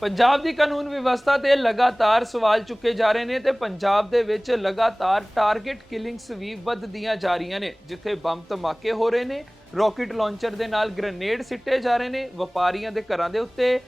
ਪੰਜਾਬ ਦੀ ਕਾਨੂੰਨ ਵਿਵਸਥਾ ਤੇ ਲਗਾਤਾਰ ਸਵਾਲ ਚੁੱਕੇ ਜਾ ਰਹੇ ਨੇ ਤੇ ਪੰਜਾਬ ਦੇ ਵਿੱਚ ਲਗਾਤਾਰ ਟਾਰਗੇਟ ਕਿਲਿੰਗਸ ਵੀ ਵੱਧਦੀਆਂ ਜਾ ਰਹੀਆਂ ਨੇ, ਜਿੱਥੇ ਬੰਬ ਧਮਾਕੇ ਹੋ ਰਹੇ ਨੇ, ਰਾਕੇਟ ਲਾਂਚਰ ਦੇ ਨਾਲ ਗ੍ਰੇਨੇਡ ਸਿੱਟੇ ਜਾ ਰਹੇ ਨੇ, ਵਪਾਰੀਆਂ ਦੇ ਘਰਾਂ ਦੇ ਉੱਤੇ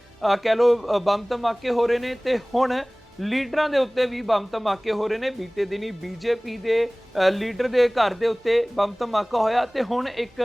ਕਹਿ ਲੋ ਬੰਬ ਧਮਾਕੇ ਹੋ ਰਹੇ ਨੇ ਤੇ ਹੁਣ ਲੀਡਰਾਂ ਦੇ ਉੱਤੇ ਵੀ ਬੰਬ ਧਮਾਕੇ ਹੋ ਰਹੇ ਨੇ। ਬੀਤੇ ਦਿਨੀ ਬੀਜੇਪੀ ਦੇ ਲੀਡਰ ਦੇ ਘਰ ਦੇ ਉੱਤੇ ਬੰਬ ਧਮਾਕਾ ਹੋਇਆ ਤੇ ਹੁਣ ਇੱਕ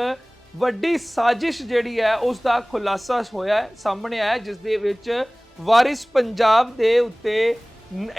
ਵੱਡੀ ਸਾਜ਼ਿਸ਼ ਜਿਹੜੀ ਹੈ, ਉਸ ਦਾ ਖੁਲਾਸਾ ਹੋਇਆ, ਸਾਹਮਣੇ ਆਇਆ, ਜਿਸ ਦੇ ਵਿੱਚ ਵਾਰਿਸ ਪੰਜਾਬ ਦੇ ਉੱਤੇ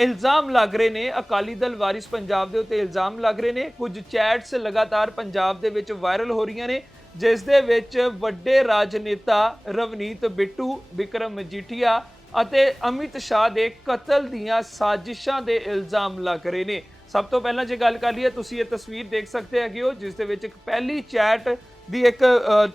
ਇਲਜ਼ਾਮ ਲੱਗ ਰਹੇ ਨੇ, ਅਕਾਲੀ ਦਲ ਵਾਰਿਸ ਪੰਜਾਬ ਦੇ ਉੱਤੇ ਇਲਜ਼ਾਮ ਲੱਗ ਰਹੇ ਨੇ। ਕੁਝ ਚੈਟਸ ਲਗਾਤਾਰ ਪੰਜਾਬ ਦੇ ਵਿੱਚ ਵਾਇਰਲ ਹੋ ਰਹੀਆਂ ਨੇ, ਜਿਸ ਦੇ ਵਿੱਚ ਵੱਡੇ ਰਾਜਨੇਤਾ ਰਵਨੀਤ ਬਿੱਟੂ, ਵਿਕਰਮ ਮਜੀਠੀਆ ਅਤੇ ਅਮਿਤ ਸ਼ਾਹ ਦੇ ਕਤਲ ਦੀਆਂ ਸਾਜ਼ਿਸ਼ਾਂ ਦੇ ਇਲਜ਼ਾਮ ਲੱਗ ਰਹੇ ਨੇ। ਸਭ ਤੋਂ ਪਹਿਲਾਂ ਜੇ ਗੱਲ ਕਰ ਲਈਏ, ਤੁਸੀਂ ਇਹ ਤਸਵੀਰ ਦੇਖ ਸਕਦੇ ਹੈਗੇ ਹੋ, ਜਿਸ ਦੇ ਵਿੱਚ ਇੱਕ ਪਹਿਲੀ ਚੈਟ ਦੀ ਇੱਕ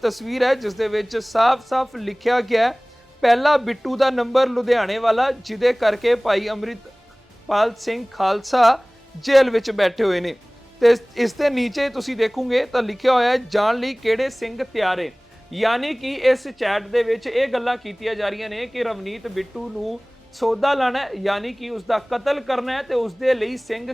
ਤਸਵੀਰ ਹੈ, ਜਿਸ ਦੇ ਵਿੱਚ ਸਾਫ਼-ਸਾਫ਼ ਲਿਖਿਆ ਗਿਆ ਹੈ ਪਹਿਲਾ ਬਿੱਟੂ ਦਾ ਨੰਬਰ ਲੁਧਿਆਣੇ ਵਾਲਾ, ਜਿਹਦੇ ਕਰਕੇ ਭਾਈ ਅੰਮ੍ਰਿਤਪਾਲ ਸਿੰਘ ਖਾਲਸਾ ਜੇਲ੍ਹ ਵਿੱਚ ਬੈਠੇ ਹੋਏ ਨੇ। ਤੇ ਇਸ- ਦੇ ਨੀਚੇ ਤੁਸੀਂ ਦੇਖੋਗੇ ਤਾਂ ਲਿਖਿਆ ਹੋਇਆ ਹੈ, ਜਾਣ ਲਈ ਕਿਹੜੇ ਸਿੰਘ ਤਿਆਰੇ ਯਾਨੀ ਕਿ ਇਸ ਚੈਟ ਦੇ ਵਿੱਚ ਇਹ ਗੱਲਾਂ ਕੀਤੀਆਂ ਜਾ ਰਹੀਆਂ ਨੇ ਕਿ ਰਵਨੀਤ ਬਿੱਟੂ ਨੂੰ ਸੌਦਾ ਲਾਣਾ ਯਾਨੀ ਕਿ ਉਸ ਦਾ ਕਤਲ ਕਰਨਾ ਹੈ ਤੇ ਉਸ ਦੇ ਲਈ ਸਿੰਘ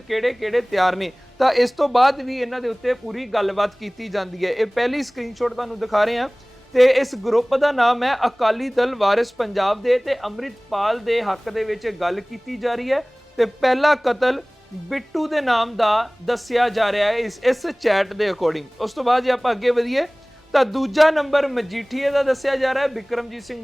ਕਿਹੜੇ-ਕਿਹੜੇ ਤਿਆਰ ਨੇ। ਤਾਂ ਇਸ ਤੋਂ ਬਾਅਦ ਵੀ ਇਹਨਾਂ ਦੇ ਉੱਤੇ ਪੂਰੀ ਗੱਲਬਾਤ ਕੀਤੀ ਜਾਂਦੀ ਹੈ। ਇਹ ਪਹਿਲੀ ਸਕਰੀਨਸ਼ਾਟ ਤੁਹਾਨੂੰ ਦਿਖਾ ਰਹੇ ਹਾਂ। ਤੇ ਇਸ ਗਰੁੱਪ ਦਾ ਨਾਮ ਹੈ ਅਕਾਲੀ ਦਲ ਵਾਰਿਸ ਪੰਜਾਬ ਦੇ ਤੇ ਅੰਮ੍ਰਿਤਪਾਲ ਦੇ ਹੱਕ ਦੇ ਵਿੱਚ ਗੱਲ ਕੀਤੀ ਜਾ ਰਹੀ ਹੈ ਤੇ ਪਹਿਲਾ ਕਤਲ ਬਿੱਟੂ ਦੇ ਨਾਮ ਦਾ ਦੱਸਿਆ ਜਾ ਰਿਹਾ ਹੈ ਇਸ ਇਸ ਚੈਟ ਦੇ ਅਕੋਰਡਿੰਗ ਉਸ ਤੋਂ ਬਾਅਦ ਜੇ ਆਪਾਂ ਅੱਗੇ ਵਧੀਏ, ਤਾਂ ਦੂਜਾ ਨੰਬਰ ਮਜੀਠੀਏ ਦਾ ਦੱਸਿਆ ਜਾ ਰਿਹਾ ਹੈ, ਬਿਕਰਮਜੀਤ ਸਿੰਘ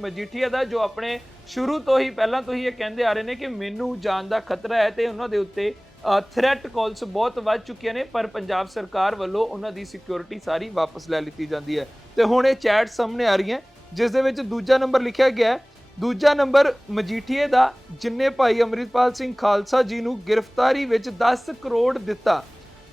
ਮਜੀਠੀਆ ਦਾ, ਜੋ ਆਪਣੇ ਸ਼ੁਰੂ ਤੋਂ ਹੀ, ਪਹਿਲਾਂ ਤੋਂ ਹੀ ਇਹ ਕਹਿੰਦੇ ਆ ਰਹੇ ਨੇ ਕਿ ਮੈਨੂੰ ਜਾਨ ਦਾ ਖਤਰਾ ਹੈ ਤੇ ਉਹਨਾਂ ਦੇ ਉੱਤੇ ਥ੍ਰੈਟ ਕਾਲਸ ਬਹੁਤ ਵੱਧ ਚੁੱਕੀਆਂ ਨੇ, ਪਰ ਪੰਜਾਬ ਸਰਕਾਰ ਵੱਲੋਂ ਉਹਨਾਂ ਦੀ ਸਿਕਿਉਰਿਟੀ ਸਾਰੀ ਵਾਪਸ ਲੈ ਲਿੱਤੀ ਜਾਂਦੀ ਹੈ। ਤੇ ਹੁਣ ਇਹ ਚੈਟ ਸਾਹਮਣੇ ਆ ਰਹੀਆਂ, ਜਿਸ ਦੇ ਵਿੱਚ ਦੂਜਾ ਨੰਬਰ ਲਿਖਿਆ ਗਿਆ ਹੈ। ਦੂਜਾ ਨੰਬਰ ਮਜੀਠੀਏ ਦਾ ਜਿਨਨੇ ਭਾਈ ਅੰਮ੍ਰਿਤਪਾਲ ਸਿੰਘ ਖਾਲਸਾ ਜੀ ਨੂੰ ਗ੍ਰਿਫਤਾਰੀ ਵਿੱਚ 10 ਕਰੋੜ ਦਿੱਤਾ।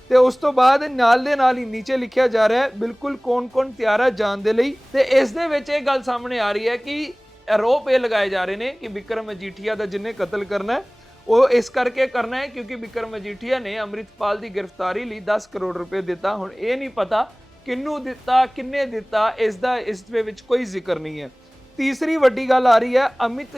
ਤੇ ਉਸ ਤੋਂ ਬਾਅਦ ਨਾਲ ਦੇ ਨਾਲ ਹੀ ਨੀਚੇ ਲਿਖਿਆ ਜਾ ਰਿਹਾ ਹੈ, ਬਿਲਕੁਲ ਕੌਣ-ਕੌਣ ਤਿਆਰਾ ਜਾਣ ਦੇ ਲਈ। ਤੇ ਇਸ ਦੇ ਵਿੱਚ ਇਹ ਗੱਲ ਸਾਹਮਣੇ ਆ ਰਹੀ ਹੈ ਕਿ ਆਰੋਪ ਇਹ ਲਗਾਏ ਜਾ ਰਹੇ ਨੇ ਕਿ ਵਿਕਰਮ ਮਜੀਠੀਆ ਦਾ ਜਿੰਨੇ ਕਤਲ ਕਰਨਾ ਹੈ ਉਹ ਇਸ ਕਰਕੇ ਕਰਨਾ ਹੈ ਕਿਉਂਕਿ ਵਿਕਰਮ ਮਜੀਠੀਆ ਨੇ ਅੰਮ੍ਰਿਤਪਾਲ ਦੀ ਗ੍ਰਿਫਤਾਰੀ ਲਈ 10 ਕਰੋੜ ਰੁਪਏ ਦਿੱਤਾ। ਹੁਣ ਇਹ ਨਹੀਂ ਪਤਾ ਕਿੰਨੂੰ ਦਿੱਤਾ ਕਿੰਨੇ ਦਿੱਤਾ ਇਸ ਦਾ ਇਸ ਦੇ ਵਿੱਚ ਕੋਈ ਜ਼ਿਕਰ ਨਹੀਂ ਹੈ। ਤੀਸਰੀ ਵੱਡੀ ਗੱਲ ਆ ਰਹੀ ਹੈ ਅਮਿਤ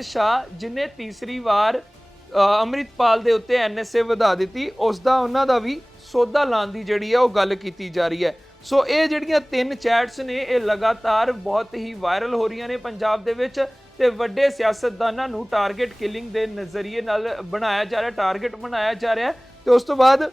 ਸ਼ਾਹ ਜਿਨੇ ਤੀਸਰੀ ਵਾਰ ਅ, ਅੰਮ੍ਰਿਤਪਾਲ ਦੇ ਉੱਤੇ ਐਨਐਸਏ ਵਧਾ ਦਿੱਤੀ ਉਸ ਦਾ ਉਹਨਾਂ ਦਾ ਵੀ ਸੌਦਾ ਲਾਉਣ ਦੀ ਜਿਹੜੀ ਹੈ ਉਹ ਗੱਲ ਕੀਤੀ ਜਾ ਰਹੀ ਹੈ। ਸੋ ਇਹ ਜਿਹੜੀਆਂ ਤਿੰਨ ਚੈਟਸ ਨੇ ਇਹ ਲਗਾਤਾਰ ਬਹੁਤ ਹੀ ਵਾਇਰਲ ਹੋ ਰਹੀਆਂ ਨੇ ਪੰਜਾਬ ਦੇ ਵਿੱਚ। ਤੇ ਵੱਡੇ ਸਿਆਸਤਦਾਨਾਂ ਨੂੰ ਟਾਰਗੇਟ ਕਿਲਿੰਗ ਦੇ ਨਜ਼ਰੀਏ ਨਾਲ ਬਣਾਇਆ ਜਾ ਰਿਹਾ ਟਾਰਗੇਟ ਬਣਾਇਆ ਜਾ ਰਿਹਾ ਹੈ। ਤੇ ਉਸ ਤੋਂ ਬਾਅਦ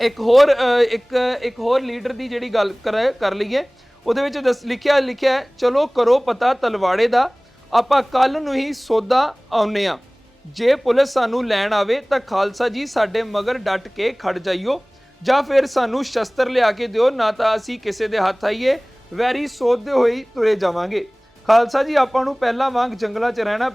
ਇੱਕ ਹੋਰ ਇੱਕ ਇੱਕ ਹੋਰ ਲੀਡਰ ਦੀ ਜਿਹੜੀ ਗੱਲ ਕਰ ਕਰ ਲਈਏ ਉਹਦੇ ਵਿੱਚ ਦੱਸ, ਲਿਖਿਆ ਲਿਖਿਆ ਚਲੋ ਕਰੋ ਪਤਾ ਤਲਵਾੜੇ ਦਾ, ਆਪਾਂ ਕੱਲ ਨੂੰ ਹੀ ਸੌਦਾ ਆਉਨੇ ਆ ਜੇ ਪੁਲਿਸ ਸਾਨੂੰ ਲੈਣ ਆਵੇ ਤਾਂ ਖਾਲਸਾ ਜੀ ਸਾਡੇ ਮਗਰ ਡਟ ਕੇ ਖੜ ਜਾਈਓ, ਜਾਂ ਫਿਰ ਸਾਨੂੰ ਸ਼ਸਤਰ ਲਿਆ ਕੇ ਦਿਓ, ਨਾ ਤਾਂ ਅਸੀਂ ਕਿਸੇ ਦੇ ਹੱਥ ਆਈਏ, ਵੈਰੀ ਸੋਧਦੇ ਹੋਈ ਤੁਰੇ ਜਾਵਾਂਗੇ। ਖਾਲਸਾ ਜੀ, ਆਪਾਂ ਨੂੰ ਪਹਿਲਾਂ ਵਾਂਗ ਜੰਗਲਾਂ 'ਚ ਰਹਿਣਾ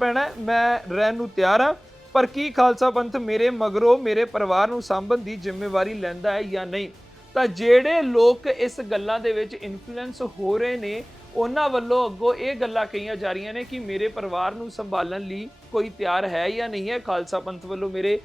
ਪੈਣਾ ਮੈਂ ਰਹਿਣ ਨੂੰ ਤਿਆਰ ਹਾਂ। ਪਰ ਕੀ ਖਾਲਸਾ ਪੰਥ ਮੇਰੇ ਮਗਰੋਂ ਮੇਰੇ ਪਰਿਵਾਰ ਨੂੰ ਸਾਂਭਣ ਦੀ ਜ਼ਿੰਮੇਵਾਰੀ ਲੈਂਦਾ ਹੈ ਜਾਂ ਨਹੀਂ? ਤਾਂ ਜਿਹੜੇ ਲੋਕ ਇਸ ਗੱਲਾਂ ਦੇ ਵਿੱਚ ਇਨਫਲੂਐਂਸ ਹੋ ਰਹੇ ਨੇ, ਉਹਨਾਂ ਵੱਲੋਂ ਅੱਗੋਂ ਇਹ ਗੱਲਾਂ ਕਹੀਆਂ ਜਾ ਰਹੀਆਂ ਨੇ ਕਿ ਮੇਰੇ ਪਰਿਵਾਰ ਨੂੰ ਸੰਭਾਲਣ ਲਈ ਕੋਈ ਤਿਆਰ ਹੈ ਜਾਂ ਨਹੀਂ ਹੈ? ਖਾਲਸਾ ਪੰਥ ਵੱਲੋਂ ਮੇਰੇ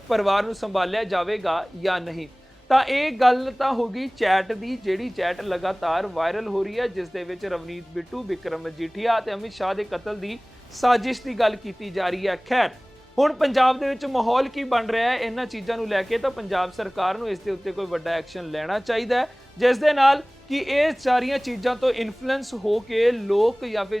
ਪਰਿਵਾਰ ਨੂੰ ਸੰਭਾਲਿਆ ਜਾਵੇਗਾ ਜਾਂ ਨਹੀਂ? ਤਾਂ ਇਹ ਗੱਲ ਤਾਂ ਹੋ ਗਈ ਚੈਟ ਦੀ, ਜਿਹੜੀ ਚੈਟ ਲਗਾਤਾਰ ਵਾਇਰਲ ਹੋ ਰਹੀ ਹੈ, ਜਿਸ ਦੇ ਵਿੱਚ ਰਵਨੀਤ ਬਿੱਟੂ, ਵਿਕਰਮ ਮਜੀਠੀਆ ਤੇ ਅਮਿਤ ਸ਼ਾਹ ਦੇ ਕਤਲ ਦੀ ਸਾਜ਼ਿਸ਼ ਦੀ ਗੱਲ ਕੀਤੀ ਜਾ ਰਹੀ ਹੈ। ਖੈਰ, ਹੁਣ ਪੰਜਾਬ ਦੇ ਵਿੱਚ ਮਾਹੌਲ ਕੀ ਬਣ ਰਿਹਾ ਹੈ, ਇਹਨਾਂ ਚੀਜ਼ਾਂ ਨੂੰ ਲੈ ਕੇ ਤਾਂ ਪੰਜਾਬ ਸਰਕਾਰ ਨੂੰ ਇਸ ਦੇ ਉੱਤੇ ਕੋਈ ਵੱਡਾ ਐਕਸ਼ਨ ਲੈਣਾ ਚਾਹੀਦਾ ਹੈ, ਜਿਸ ਦੇ ਨਾਲ ਕਿ ਇਹ ਸਾਰੀਆਂ ਚੀਜ਼ਾਂ ਤੋਂ ਇਨਫਲੂਐਂਸ ਹੋ ਕੇ ਲੋਕ ਜਾਂ ਫਿਰ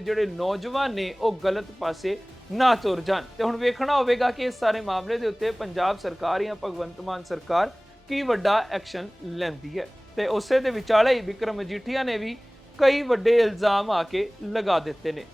ਜਿਹੜੇ ਨੌਜਵਾਨ ਨੇ, ਉਹ ਗਲਤ ਪਾਸੇ ਨਾ ਤੁਰ ਜਾਣ। ਤੇ ਹੁਣ ਵੇਖਣਾ ਹੋਵੇਗਾ ਕਿ ਇਸ ਸਾਰੇ ਮਾਮਲੇ ਦੇ ਉੱਤੇ ਪੰਜਾਬ ਸਰਕਾਰ ਜਾਂ ਭਗਵੰਤ ਮਾਨ ਸਰਕਾਰ ਕੀ ਵੱਡਾ ਐਕਸ਼ਨ ਲੈਂਦੀ ਹੈ? ਤੇ ਉਸੇ ਦੇ ਵਿਚਾਲੇ ਹੀ ਵਿਕਰਮ ਮਜੀਠੀਆ ਨੇ ਵੀ ਕਈ ਵੱਡੇ ਇਲਜ਼ਾਮ ਆ ਕੇ ਲਗਾ ਦਿੱਤੇ ਨੇ।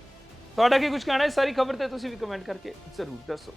ਤੁਹਾਡਾ ਕੀ ਕੁਝ ਕਹਿਣਾ ਹੈ? ਸਾਰੀ ਖਬਰ ਤੇ ਤੁਸੀਂ ਵੀ ਕਮੈਂਟ ਕਰਕੇ ਜ਼ਰੂਰ ਦੱਸੋ।